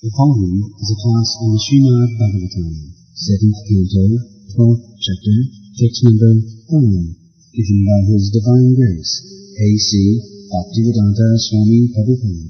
The following is a class on the Srimad Bhagavatam, 7th canto, 12th chapter, text number 5, given by His Divine Grace, A.C. Bhaktivedanta Swami Prabhupada,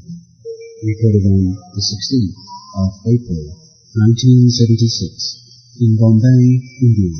recorded on the 16th of April, 1976, in Bombay, India.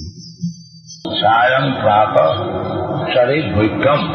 Sayam Prata Jada eh, Bhikam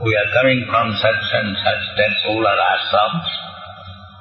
we are coming from such and such temple or ashram,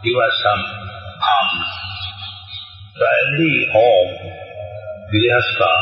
give us some alms. So every home, grihastha,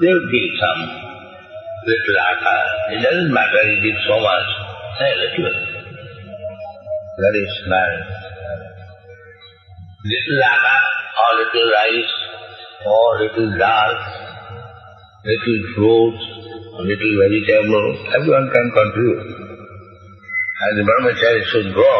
they will give some little atta. It doesn't matter, he gives so much, a little. That is nice. Little atta or little rice or little dal, little fruits, little vegetable, everyone can contribute. And the brahmachari should go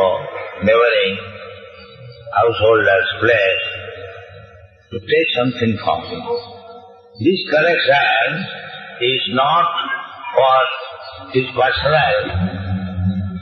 devouring householder's flesh to take something from him. This collection is not for his personal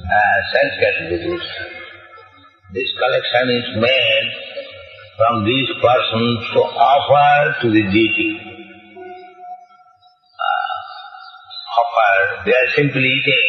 uh, sense gratification. This collection is made from these persons to offer to the deity. They are simply eating.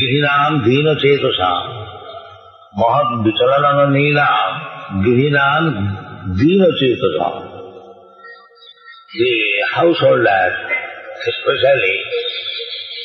Girinam Dina Chetasam Mahat Vichalanana Nilam Girinam Dina Chetasam The householders especially,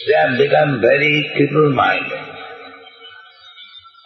they have become very cripple-minded.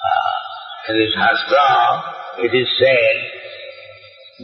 Uh, in the Shastra, it is said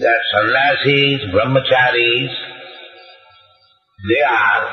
that sannyasis, brahmacharis, they are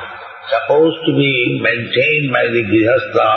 supposed to be maintained by the grihastha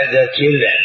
as their children.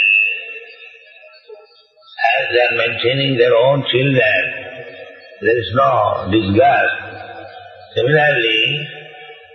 As they are maintaining their own children, there is no disgust. Similarly,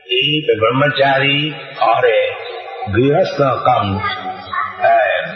if a brahmachari or a grihastha comes and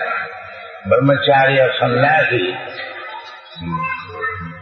brahmachari or sannyasi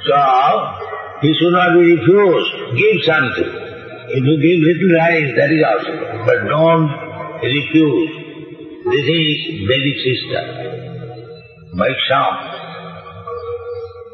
so, he should not be refused. Give something. If you give little rice, that is also. But don't refuse. This is Vedic system. Vaiksham.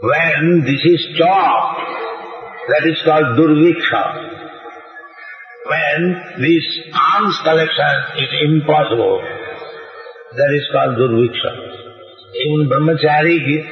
When this is stopped, that is called Durviksha. When this alms collection is impossible, that is called Durviksha. Even brahmachari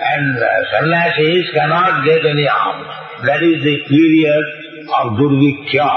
and uh, sannyasis cannot get any alms. That is the period Durvikya.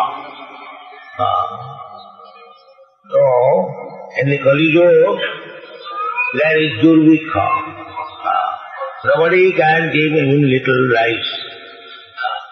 Uh, so, in the Kali Yuga, there is Durvikya. Uh, nobody can give even little rice.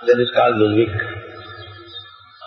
That is called Durvikya.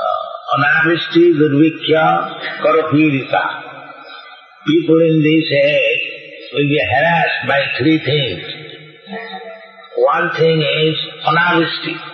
Uh, Anavristi Durvikya Karapirita. People in this age will be harassed by three things. One thing is anavristi.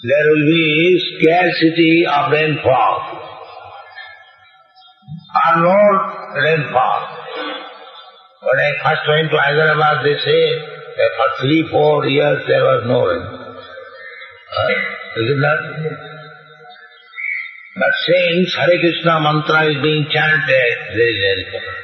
There will be scarcity of rainfall. Or no rainfall. When I first went to Hyderabad, they say that for three, four years there was no rain. Uh, isn't that? But since Hare Krishna mantra is being chanted, there is rainfall.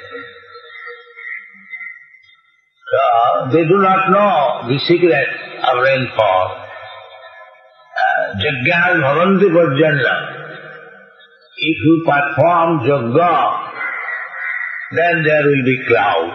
So, they do not know the secret of rainfall. جگ جی پرفارم جو گن دل بی کلاؤڈ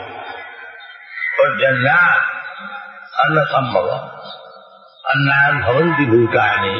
فناتی بھوتادو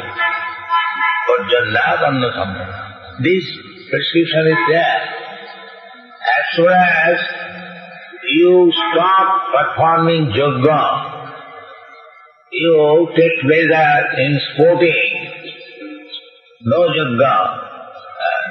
discussion as you stop performing جو got together and supporting No yoga. Uh,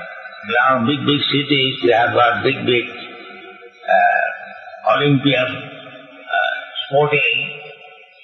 now big, big cities, they have got big, big uh, Olympian uh, sporting,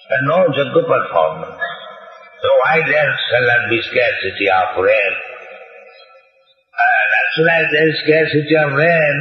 and no Jagga performance. So why there shall not be scarcity of rain? And as soon as there is scarcity of rain,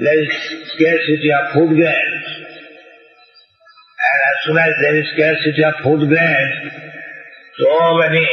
there is scarcity of food grains. And as soon as there is scarcity of food grains, so many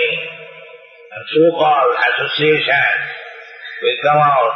so-called association will come out,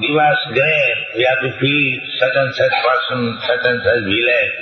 give us grain, we have to feed such and such person, such and such village.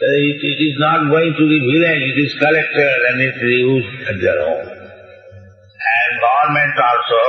It, it is not going to the village, it is collected and it is used at their home. And government also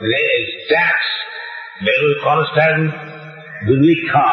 raise tax, there will constant durvikha.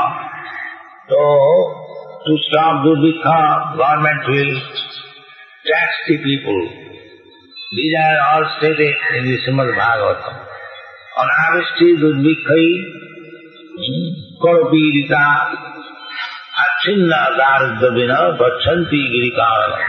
So, to stop durvikha, government will tax the people. These are all stated in the Srimad Bhagavatam. Anavishti durvikhai, korapirita, achinna daridavina, vachanti girikarana.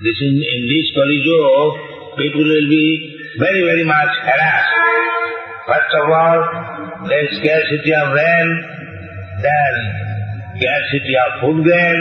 This in, in this Kali people will be very, very much harassed. First of all, there is scarcity of rain, then scarcity of food grain,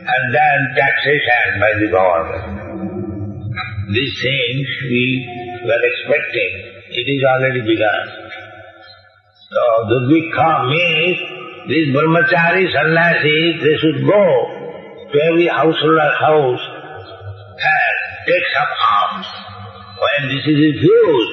and then taxation by the government. These things we were expecting. It is already begun. So, Durvikha means these brahmachari sannyasis, they should go to every householder's house and take some alms. When this is refused,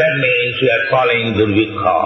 that means we are calling Durvikha,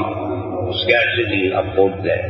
scarcity of food there.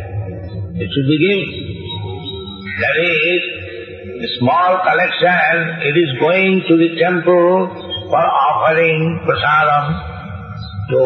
It should begin. That is, a small collection, it is going to the temple for offering prasadam to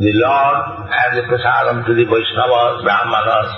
the Lord and the prasadam to the Vaishnavas, Brahmanas.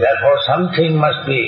Therefore something must be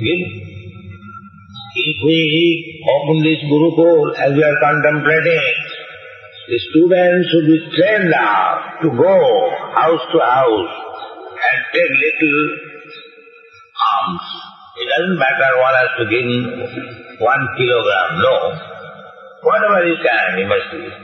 given. If we open this Gurukul as we are contemplating, the students should be trained up to go house to house and take little alms. It doesn't matter one has to give one kilogram, no. Whatever you can, you must give.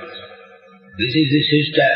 This is the system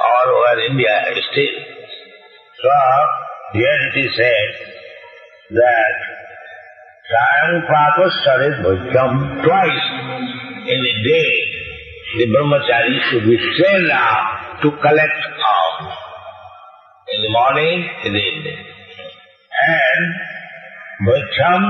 all over India still. So, here it is said that Sayam Prapasarit Bhajyam twice in a day the brahmachari should be trained up to collect alms. In the morning, in the evening. And Bhajyam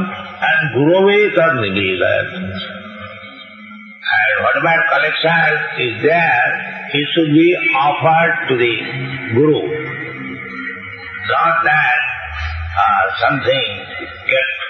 and Gurave Karnivila. And whatever collection is there, it should be offered to the Guru. Not that uh, something is kept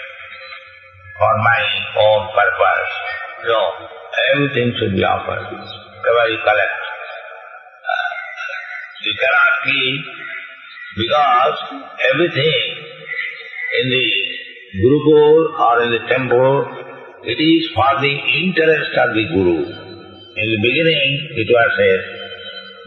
for my own purpose. No, everything should be offered. Whatever you collect. Uh, you cannot keep because everything in the Gurukul or in the temple, it is for the interest of the Guru. In the beginning, it was said,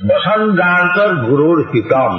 Vasandantar Gurur Hitam.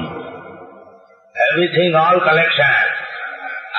Everything, all collection,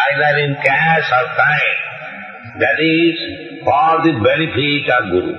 either in cash or time, that is for the benefit of Guru,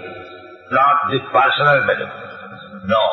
not the personal benefit. No.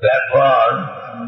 Therefore,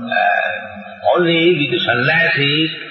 uh, only with the sannyasis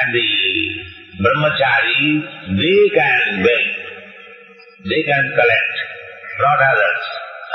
and the brahmachari, they can beg, they can collect, not others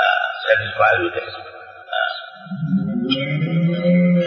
uh, satisfied with it.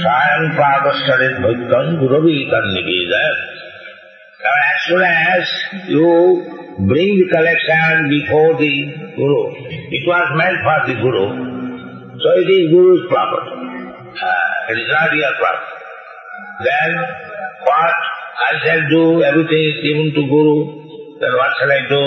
Sayam pradastarit bhaktam guravi karniveda. Now as soon as you bring the collection before the Guru, it was meant for the Guru, so it is Guru's property. Uh, it is not your property. Then what I shall do, everything is given to Guru, then what shall I do?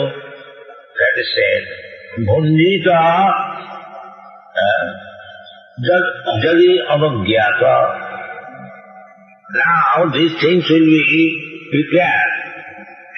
That is said. Bhundita uh, jadi avagyata. Now these things will be prepared.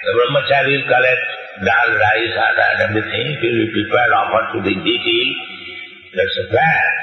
The brahmachari will collect dal, rice, and everything. It will be prepared, offered to the deity. That's a plan.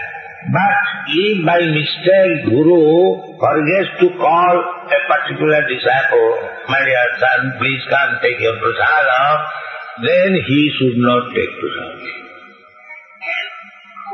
But if by mistake Guru forgets to call a particular disciple, my dear son, please come take your prasadam, then he should not take prasadam.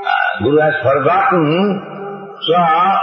Uh, Guru has forgotten, so uh,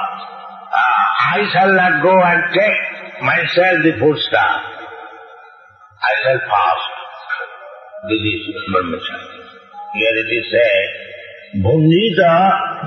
I shall not go and take myself the food star. I shall fast. This is brahmacharya. Here it is said, Bhunjita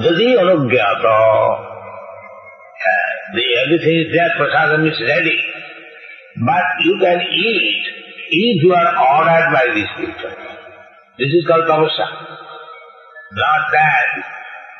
jadi anugyata. Uh, the everything is there, prasadam is ready. But you can eat if you are ordered by this teacher. This is called tapasya. Not that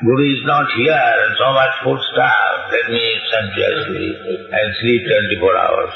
Guru is not here and so much food starved, let me eat sumptuously and sleep 24 hours.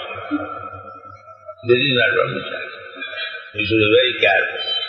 This is not brahmacharya. You should be very careful.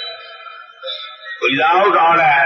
Without order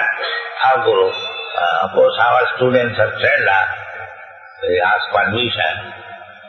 of Guru, uh, of course our students are trained up, they ask permission.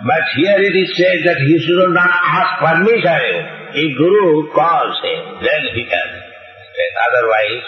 But here it is said that he should not ask permission. If Guru calls him, then he can. Otherwise,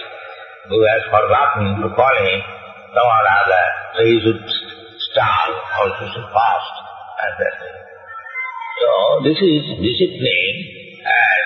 Guru has forgotten to call him some or other, so he should starve he should fast. And that. So this is discipline and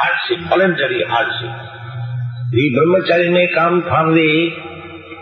hardship, voluntary hardship. The brahmachari may come from the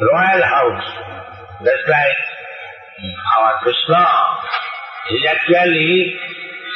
royal house, just like our Krishna. Is actually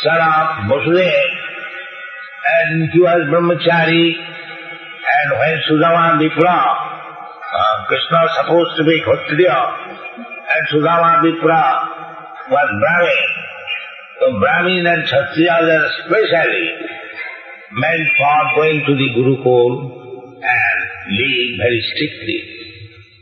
son of and he was brahmachari. And when Sudama Vipra, uh, Krishna was supposed to be Kshatriya and Sudama Vipra was Brahmin. So Brahmin and Kshatriyas are specially meant for going to the Gurukul and live very strictly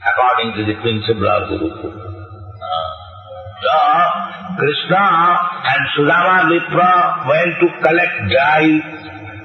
according to the principle of. Uh, so, Krishna and Sudama Vipra went to collect dry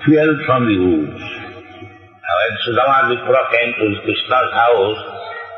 fuel from the woods. When Sudama Vipra came to Krishna's house,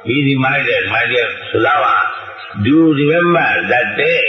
he reminded, my dear Sudama, do you remember that day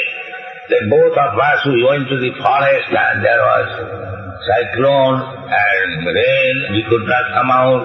that both of us we went to the forest and there was cyclone and rain, we could not come out.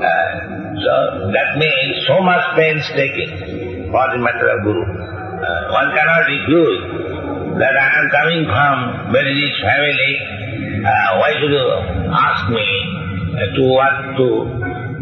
Uh, so that means so much painstaking for the matter of Guru. Uh, one cannot refuse that I am coming from very rich family. Uh, why should you ask me uh, to what to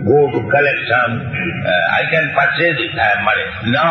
go to collect some? Uh, I can purchase it, I have money. No.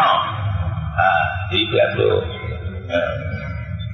Uh, you have to,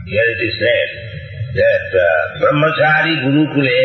here it is said uh, Brahmachari Gurukule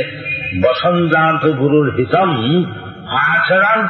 Vasantanta Gurur Hitam Acharan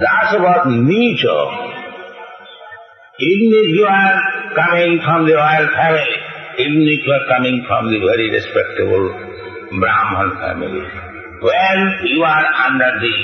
Dasavat Nicha even if you are coming from the royal family, even if you are coming from the very respectable Brahman family, when you are under the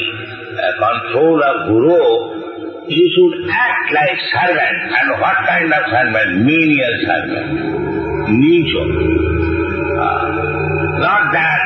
uh, control of Guru, you should act like servant. And what kind of servant? Menial servant. Nicho. Not that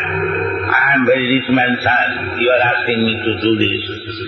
I am very rich man's son, you are asking me to do this.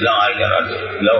No, I cannot. No.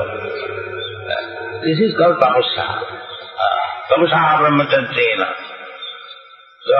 This is called tapasya. Uh, tapasya brahmacharya. So,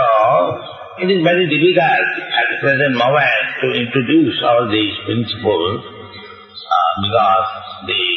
it is very difficult at the present moment to introduce all these principles uh, because they,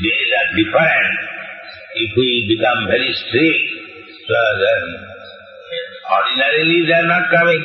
days are different. If we become very strict, so then ordinarily they are not coming.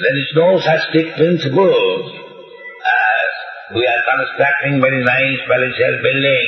There is no such strict principle as we are constructing very nice palatial building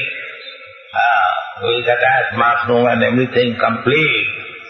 uh, with attached bathroom and everything complete,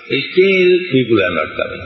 still people are not coming.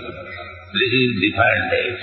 This is different days.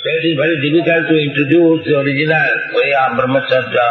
So it is very difficult to introduce the original way of brahmacharya,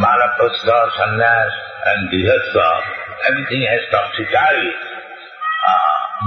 vanaprastha, sannyas and grihastha. Everything has topsy-turvy.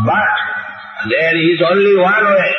But there is only one way.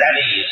That is,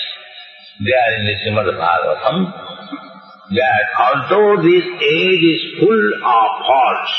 there in the Srimad Bhagavatam, that although this age is full of faults,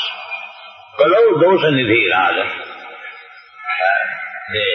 Kalau dosha nidhi raja. Uh, the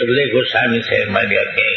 Sukadeva Goswami said, my dear king,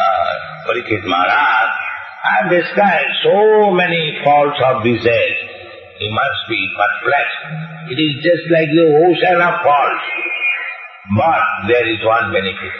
uh, Parikshit Maharaj, I have described so many faults of this age. You must be perplexed. It is just like the ocean of faults. But there is one benefit.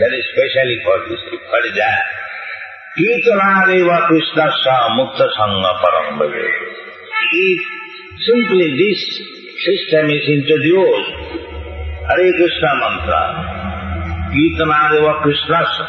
That is specially for this. What is that? Kirtanadeva Krishnasya Mukta Sangha Parambhave. If simply this system is introduced, Hare Krishna mantra, Kirtanadeva Krishnasya,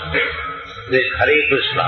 this Hare Krishna.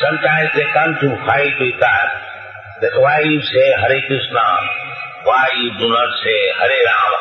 Sometimes they come to fight with us that why you say Hare Krishna why you do not say Hare Rama?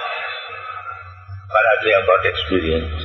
Perhaps you have got experience.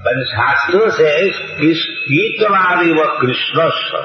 But the Shastra says, Kirtanadiva Krishnasya.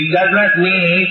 It does not mean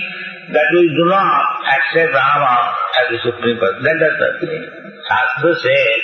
that we do not accept Rama as the Supreme Person. That does not mean. Shastra says,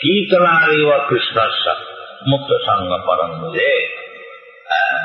Kirtanadiva Krishnasya. Mukta Sangha Paramuje. Uh,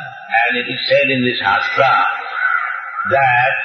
and it is said in the Shastra that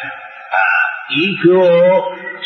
uh, if you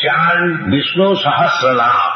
chant Vishnu Sahasranam,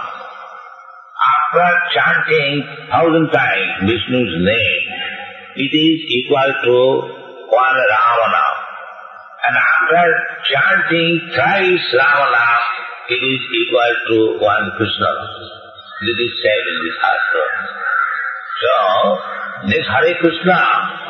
after chanting thousand times Vishnu's name, it is equal to one Rama. And after chanting thrice Rama, it is equal to one Krishna. This is said in the Shastra. So, this Hare Krishna,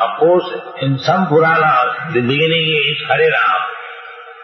of course, in some Puranas, the beginning is Hare Ram,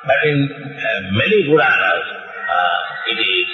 but in uh, many Puranas, uh, it is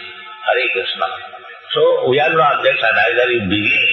Hare Krishna. So, we have no objection, either you begin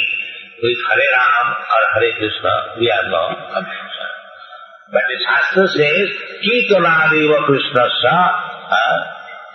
with Hare Ram or Hare Krishna, we have no objection. But the Shastra says, Kirtanadiva Krishnasya, uh,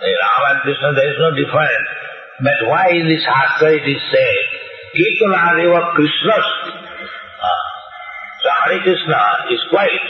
Rama and Krishna, there is no difference. But why in the Shastra it is said, Kirtanadiva Krishnas? Hare Krishna is quite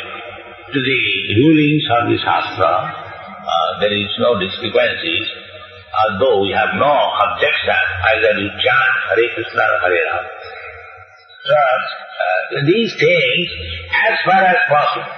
to the rulings of the Shastra. Uh, there is no discrepancies, although we have no objection either you chant Hare Krishna or Hare Rama. So, uh, these things, as far as possible,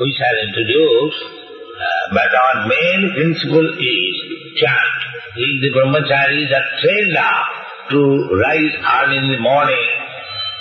we shall introduce, uh, but our main principle is chant. If the brahmacharis are trained up to rise early in the morning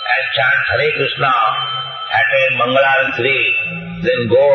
and chant Hare Krishna, attend Mangalarati, then go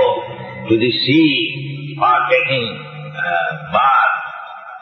to the sea for taking uh, bath,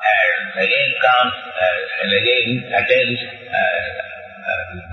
and again come uh, and again attend uh,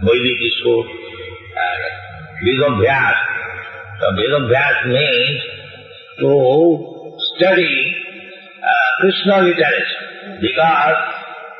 Vedic school, uh, Vedabhyas. So Vedabhyas means to study uh, Krishna literature because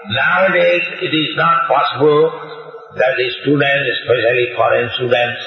nowadays it is not possible that the students, especially foreign students,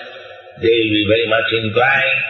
they will be very much inclined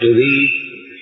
to read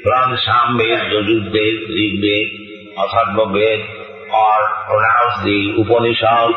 from Samved, Yajurved, Rigved, Atharvaved, or pronounce the Upanishad,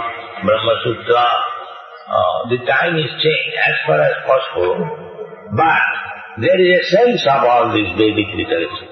Brahma Sutra, uh, the time is changed as far as possible, but there is a sense of all this Vedic literature.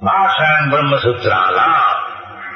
Bhasha and Brahma Sutrana,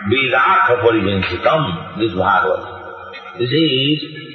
Vedaka Parivinsitam, this Bhagavad. This is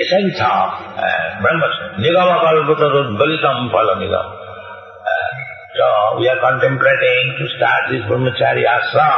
essence of uh, Brahma Nigama Kalpata Balitam Phala Nigam. Uh, so we are contemplating to start this Brahmachari Asra.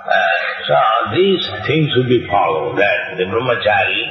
Uh, so these things should be followed, that the Brahmachari,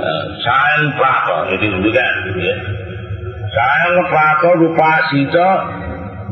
uh, Sayan Prapa, it is begun here. Sayan Prapa Rupasita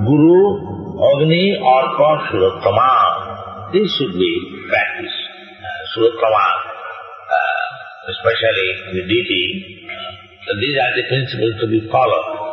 Guru Agni Arpa Surattama. This should be practiced. Uh, Surattama, especially the deity. So these are the principles to be followed.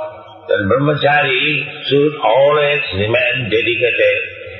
The brahmachari should always remain dedicated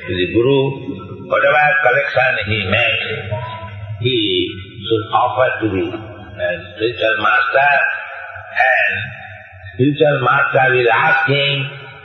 to the Guru. Whatever collection he makes, he should offer to the uh, spiritual master and spiritual master will ask him,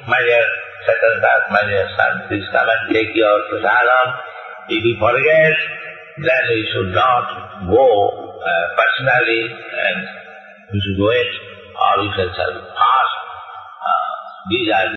my dear Satandas, my dear son, please come and take your prasadam. If he forgets, then we should not go uh, personally and we should wait or we shall pass. Uh, these are